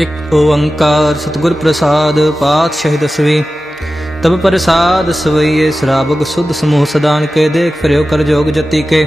ਇਕ ਓੰਕਾਰ ਸਤਿਗੁਰ ਪ੍ਰਸਾਦ ਪਾਤਸ਼ਾਹੀ ਦਸਵੀਂ। ਤਬ ਪ੍ਰਸਾਦ ਸਵਈਏ ਸਰਾਬਗ ਸੁਧ ਸਮੂਹ ਸਦਾਨ ਕੇ, ਦੇਖ ਫਿਰਿਓ ਕਰ ਜੋਗ ਜਤੀ ਕੇ।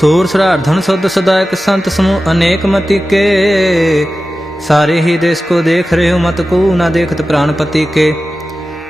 ਸੂਰ ਸਰਾਰ ਸੁਧ ਸਦਾ ਸੰਤ ਸਮੂਹ ਅਨੇਕ ਮਤੀ ਕੇ। ਸਾਰੇ ਹੀ ਦੇਸ ਕੋ ਦੇਖ ਰਹੇ ਹੋ ਮਤ ਕੋ, ਨਾ ਦੇਖਤ ਪ੍ਰਾਨਪਤੀ ਕੇ।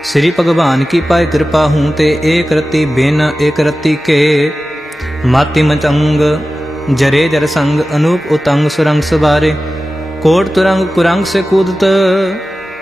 ਸ੍ਰੀ ਭਗਵਾਨ ਕੀ ਪਾਏ ਕਿਰਪਾ ਹੂੰ ਤੇ ਏਕ ਰਤੀ ਬਿਨ ਏਕ ਰਤੀ ਕੇ। ਮਾਤੀ ਮਚੰਗ ਜਰੇ ਜਰ ਸੰਗ ਅਨੂਪ ਉਤੰਗ ਸੁਰੰਗ ਸਵਾਰੇ। ਕੋਟ ਤੁਰੰਗ ਕੁਰੰਗ ਸੇ ਕੂਦਤ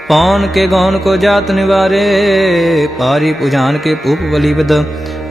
ਪੌਨ ਕੇ ਗੌਨ ਕੋ ਜਾਤ ਨਿਵਾਰੇ, ਪਾਰੀ ਪੁਜਾਨ ਕੇ ਪੂਪ ਬਲੀਵਦ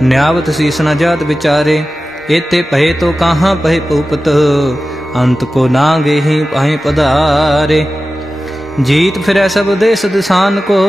ਨਿਆਵਤ ਸੀਸ ਨ ਜਾਤ ਵਿਚਾਰੇ ਇਤੇ ਭਏ ਤੋ ਕਹਾਂ ਭਏ ਪੂਪਤ ਅੰਤ ਕੋ ਨਾ ਗੇਹੀ ਪਾਏ ਪਧਾਰੇ। ਜੀਤ ਫਿਰੈ ਸਭ ਦੇਸ ਦਿਸਾਨ ਕੋ,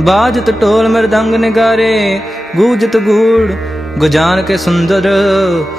ਬਾਜਤ ਢੋਲ ਮਰਦੰਗ ਨਿਗਾਰੇ, ਗੂਜਤ ਗੂੜ ਗੁਜਾਨ ਕੇ ਸੁੰਦਰ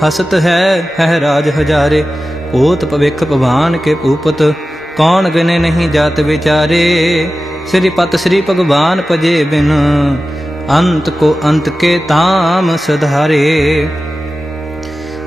ਹਸਤ ਹੈ ਹੈ ਰਾਜ ਹਜਾਰੇ। ਓਤ ਭਵਿਖ ਭਵਾਨ ਕੇ ਪੂਪਤ ਕੌਣ ਗਨੇ ਨਹੀਂ ਜਾਤ ਵਿਚਾਰੇ। ਸ੍ਰੀ ਪਤ ਸ੍ਰੀ ਭਗਵਾਨ ਭਜੇ ਬਿਨ, ਅੰਤ ਕੋ ਅੰਤ ਕੇ ਤਾਮ ਸਧਾਰੇ।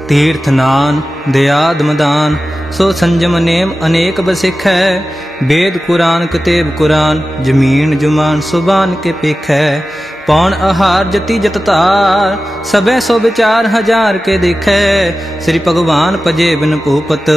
ਤੀਰਥ ਨਾਨ, ਦਿਆਦ ਮਦਾਨ ਸੋ ਸੰਜਮ ਨੇਮ ਅਨੇਕ ਬਸਿਖੈ। ਵੇਦ ਕੁਰਾਨ ਕਤੇਬ ਕੁਰਾਨ, ਜ਼ਮੀਨ ਜੁਮਾਨ ਸੁਬਾਨ ਕੇ ਪੇਖੈ। ਪੌਣ ਆਹਾਰ ਜਤੀ ਜਤ ਧਾਰ, ਸਭੈ ਸੋ ਵਿਚਾਰ ਹਜ਼ਾਰ ਕੇ ਦੇਖੈ। ਸ੍ਰੀ ਭਗਵਾਨ ਭਜੇ ਬਿਨ ਭੂਪਤ,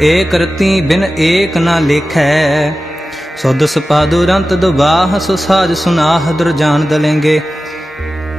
ਏਕ ਰਤੀ ਬਿਨ ਏਕ ਨਾ ਲੇਖੈ। ਸੁਧ ਸਪਾਦੁਰੰਤ ਦੁਬਾਹ, ਸੋ ਸਾਜ ਸੁਨਾਹ ਦਰ ਜਾਣ ਦਲੇਂਗੇ।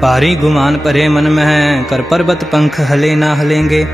ਭਾਰੀ ਗੁਮਾਨ ਪਰੇ ਮਨ ਮਹਿ, ਕਰ ਪਰਬਤ ਪੰਖ ਹਲੇ ਨਾ ਹਲੇਂਗੇ।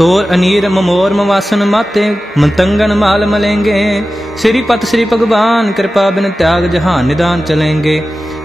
ਤੋਰ ਅਨੀਰ ਮਮੋਰ ਮਵਾਸਨ ਮਾਤੇ ਮੰਤੰਗਨ ਮਾਲ ਮਲੇਂਗੇ। ਸ੍ਰੀ ਪਤ ਸ੍ਰੀ ਭਗਵਾਨ, ਕਿਰਪਾ ਬਿਨ ਤਿਆਗ ਜਹਾਨ ਨਿਦਾਨ ਚਲੇਂਗੇ।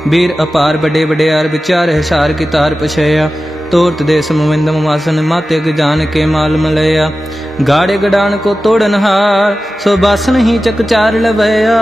ਵੀਰ ਅਪਾਰ ਬੜੇ ਵਡਿਆਰ ਵਿਚਾਰ ਹਿਸਾਰ ਕੀ ਤਾਰ ਪਛਿਆ। ਤੋਰਤ ਦੇ ਸਮਵਿੰਦ ਮਵਾਸਨ ਮਾਤੇ ਗ ਜਾਣ ਕੇ ਮਾਲ ਮਲਿਆ। ਗਾੜੇ ਗਡਾਨ ਕੋ ਤੋੜਨ ਹਾਰ ਸੋ ਬਸ ਨਹੀਂ ਚੱਕ ਚਾਰ ਲਵਿਆ।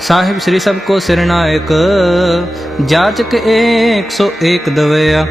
ਸਾਹਿਬ ਸ੍ਰੀ ਸਭ ਕੋ ਸਿਰਨਾਇਕ ਜਾਚਕ 101 ਦਵਿਆ।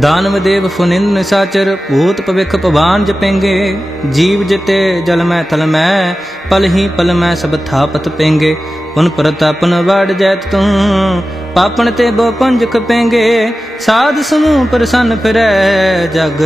ਦਾਨਵ ਦੇਵ ਫੁਨਿੰਦ ਨਿਸਾਚਰ ਭੂਤ ਭਵਿਖ ਭਵਾਨ ਜਪੇਂਗੇ। ਜੀਵ ਜਿਤੇ ਜਲ ਮੈਂ ਥਲ ਮੈਂ, ਪਲ ਹੀ ਪਲ ਮੈਂ ਸਭ ਥਾਪਤ ਪੇਂਗੇ। ਉਨ ਪ੍ਰਤਾਪਨ ਵੜ ਜੈਤ ਤੂੰ, ਪਾਪਣ ਤੇ ਬੋ ਪੰਜ ਖਪੇਂਗੇ। ਸਾਧ ਸਮੂਹ ਪ੍ਰਸੰਨ ਫਿਰੈ ਜਗ,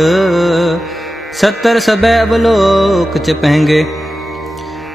ਸਤਰ ਸਬੈ ਬਲੋਕ ਚ ਪहेंगे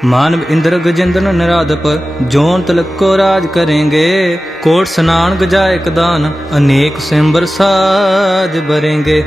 ਮਾਨਵ ਇੰਦਰ ਗਜਿੰਦਨ ਨਰਾਦਪ ਜੋਨ ਤਲਕੋ ਰਾਜ ਕਰेंगे ਕੋਟ ਸਨਾਨ ਗਜਾਇਕ ਦਾਨ, ਅਨੇਕ ਸਿੰਬਰ ਸਾਜ ਬਰेंगे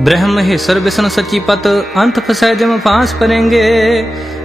ਬ੍ਰਹਮ ਹੈ ਸਰਬਿਸਨ ਸਚੀ ਪਤ, ਅੰਤ ਫਸੈ ਜਮ ਫਾਂਸ ਪਰेंगे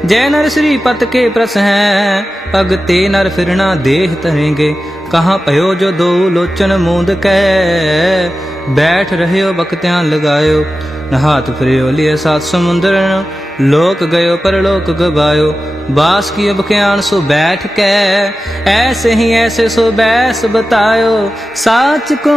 ਜੈ ਨਰ ਸ੍ਰੀ ਪਤ ਕੇ ਪ੍ਰਸ ਹੈ ਅਗ ਤੇ ਨਰ ਫਿਰਣਾ ਦੇਹ ਤਰेंगे ਕਹਾ ਭਇਓ ਜੋ ਦੋ ਲੋਚਨ ਮੂੰਦ ਕੈ, ਬੈਠ ਰਹਿਓ ਬਖਤਿਆਂ ਲਗਾਇਓ। ਨਹਾਤ ਫਿਰਿਓ, ਲਿਏ ਸਾਤ ਸਮੁੰਦਰਨ ਲੋਕ ਗਇਓ, ਪਰਲੋਕ ਗਵਾਇਓ ਬਾਸ ਕੀ ਅਬਖਿਆਨ ਸੋ ਬੈਠ ਕੇ। ਐਸੇ ਹੀ ਐਸੇ ਸੋ ਬੈਸ ਬਤਾਇਓ। ਸਾਚ ਕੋ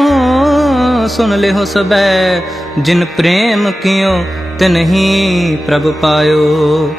ਸੁਨ ਲਿਓ ਸਬੈ। ਜਿਨ ਪ੍ਰੇਮ ਕਿਓ ਤਿਨਹੀ ਪ੍ਰਭ ਪਾਇਓ।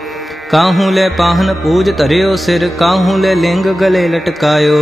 ਕਾਹੂ ਲੈ ਪਾਹਨ ਪੂਜ ਧਰਿਓ ਸਿਰ, ਕਾਹੂ ਲੈ ਲਿੰਗ ਗਲੇ ਲਟਕਾਇਓ।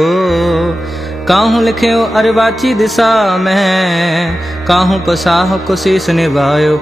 ਕਾਹੂ ਲਿਖਿਓ ਅਰਵਾਚੀ ਦਿਸਾ ਮੈਂ ਕਾਹੂ ਪਸਾਹ ਕੋ ਸੀਸ ਨਿਵਾਇਓ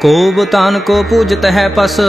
ਕੋ ਬਤਾਨ ਕੋ ਪੂਜਤ ਹੈ ਪਸ,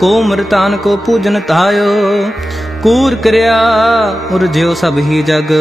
ਕੋ ਮਰਤਾਨ ਕੋ ਪੂਜਨ ਤਾਇਓ। ਕੂਰ ਕਰਿਆ, ਉਰਜਿਓ ਸਭ ਹੀ ਜਗ।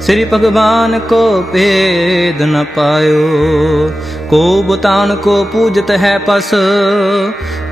ਸ੍ਰੀ ਭਗਵਾਨ ਕੋ ਭੇਦ ਨ ਪਾਇਓ। ਕੋ ਬਤਾਨ ਕੋ ਪੂਜਤ ਹੈ ਪਸ,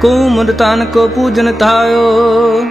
ਕੋ ਮਰਤਾਨ ਕੋ ਪੂਜਨ ਤਾਇਓ।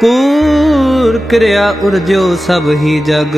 ਕੂਰ ਕਿਰਿਆ ਉਰਜੋ ਸਭ ਹੀ ਜਗ।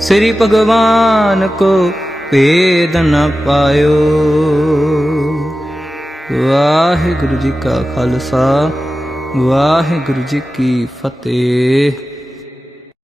ਸ੍ਰੀ ਭਗਵਾਨ ਕੋ ਭੇਦ ਨ ਪਾਇਓ। ਵਾਹਿਗੁਰੂ ਜੀ ਕਾ ਖਾਲਸਾ, ਵਾਹਿਗੁਰੂ ਜੀ ਕੀ ਫਤਿਹ।